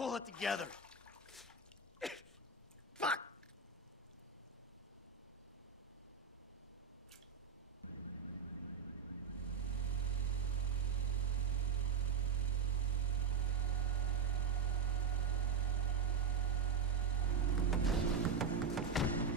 pull it together. Fuck!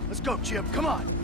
Let's go, Jim. Come on.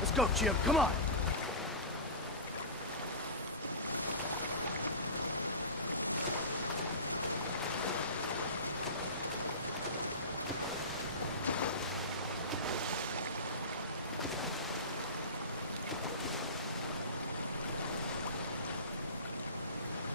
Let's go, Jim. Come on.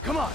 Come on.